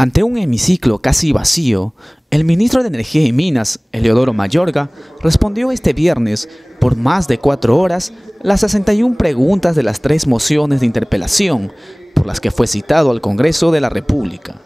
Ante un hemiciclo casi vacío, el ministro de Energía y Minas, Eleodoro Mayorga, respondió este viernes, por más de cuatro horas, las 61 preguntas de las tres mociones de interpelación por las que fue citado al Congreso de la República.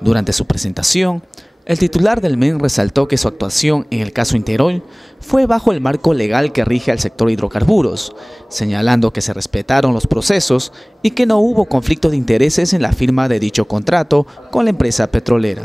Durante su presentación, el titular del MEN resaltó que su actuación en el caso Interol fue bajo el marco legal que rige al sector hidrocarburos, señalando que se respetaron los procesos y que no hubo conflicto de intereses en la firma de dicho contrato con la empresa petrolera.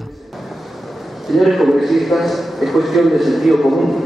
Señores congresistas, es cuestión de sentido común.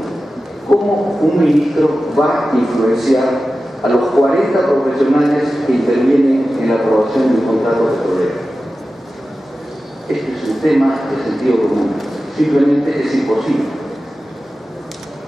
¿Cómo un ministro va a influenciar a los 40 profesionales que intervienen en la aprobación de un contrato petrolero? Este es un tema de sentido común. Simplemente es imposible.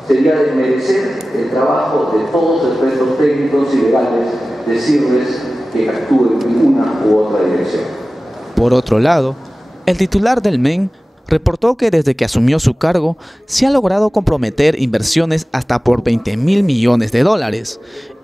Sería desmerecer el trabajo de todos los expertos técnicos y legales decirles que actúen en una u otra dirección. Por otro lado, el titular del MEN reportó que desde que asumió su cargo se ha logrado comprometer inversiones hasta por 20 mil millones de dólares,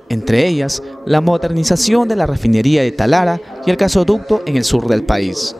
entre ellas la modernización de la refinería de Talara y el gasoducto en el sur del país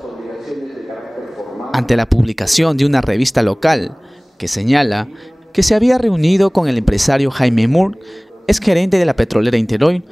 ante la publicación de una revista local que señala que se había reunido con el empresario Jaime Moore, ex gerente de la petrolera Interoil,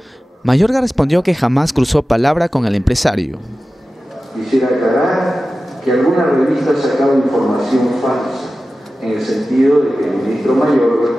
Mayorga respondió que jamás cruzó palabra con el empresario. Quisiera aclarar que alguna revista sacado información falsa, en el sentido de que el ministro Mayorga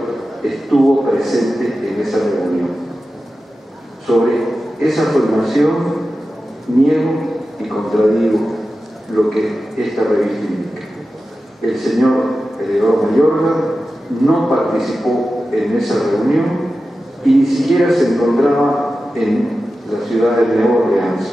estuvo presente en esa reunión. Sobre esa afirmación niego y contradigo lo que esta revista indica. El señor Eleodoro Mayorga no participó en esa reunión y ni siquiera se encontraba en la ciudad de Nueva Orleans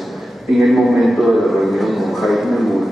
en el momento de la reunión con Jaime Moore,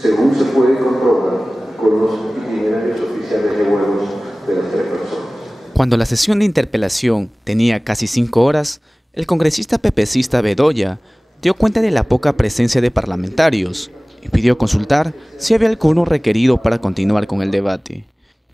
según se puede comprobar con los itinerarios oficiales de vuelos de las tres personas. Cuando la sesión de interpelación tenía casi cinco horas, el congresista pepecista Bedoya dio cuenta de la poca presencia de parlamentarios, y pidió consultar si había alguno requerido para continuar con el debate.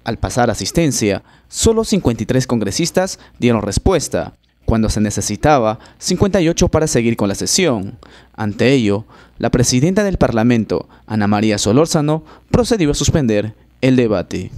Al pasar asistencia, solo 53 congresistas dieron respuesta, cuando se necesitaba 58 para seguir con la sesión. Ante ello, la presidenta del Parlamento, Ana María Solórzano, procedió a suspender el debate.